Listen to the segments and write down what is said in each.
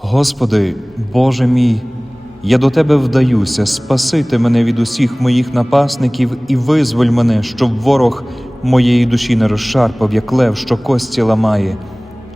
Господи, Боже мій, я до Тебе вдаюся, спасити мене від усіх моїх напасників і визволь мене, щоб ворог моєї душі не розшарпав, як лев, що кості ламає,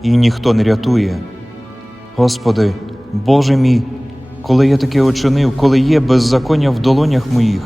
і ніхто не рятує. Господи, Боже мій, коли я таке очинив, коли є беззаконня в долонях моїх,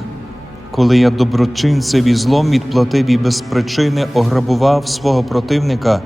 коли я доброчинцеві злом відплатив і без причини ограбував свого противника,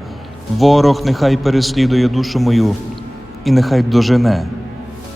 ворог нехай переслідує душу мою, і нехай дожене,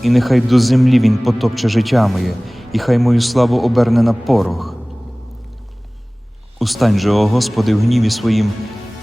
і нехай до землі він потопче життя моє, і хай мою славу оберне на порох. Устань же, о Господи, в гніві своїм,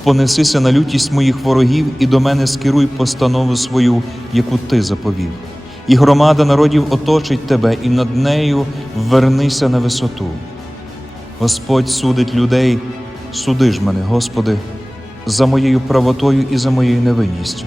понесися на лютість моїх ворогів і до мене скеруй постанову свою, яку ти заповів. І громада народів оточить тебе, і над нею вернися на висоту. Господь судить людей, суди ж мене, Господи, за моєю правотою і за моєю невинністю.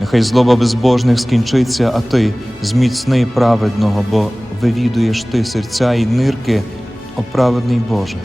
Нехай злоба безбожних скінчиться, а ти зміцни праведного, бо вивідуєш ти серця і нирки, о праведний Боже.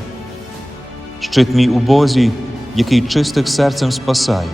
Щит мій у Бозі, який чистих серцем спасає.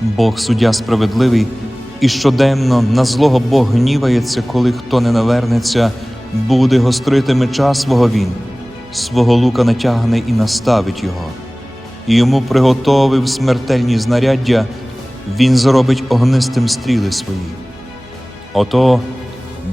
Бог суддя справедливий, і щоденно на злого Бог гнівається, коли хто не навернеться, буде гострити меча свого він, свого лука натягне і наставить його, і йому приготовив смертельні знаряддя, він зробить огнистим стріли свої. Ото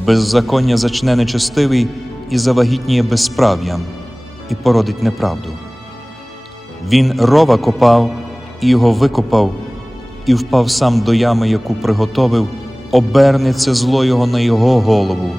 беззаконня зачне нечестивий і завагітніє безправ'ям, і породить неправду. Він рова копав і його викопав, і впав сам до ями, яку приготовив, обернеться зло його на його голову,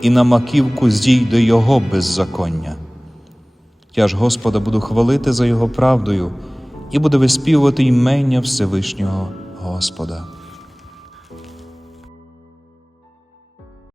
і на маківку зійде його беззаконня. Я ж Господа буду хвалити за його правдою і буду виспівувати імення Всевишнього Господа.